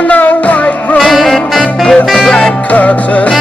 in the white room with black curtains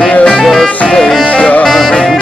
near the station.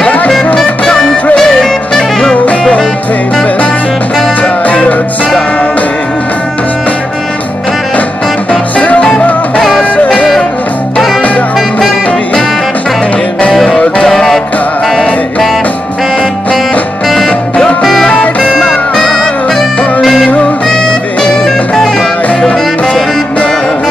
Black roof country, you don't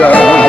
Georgia.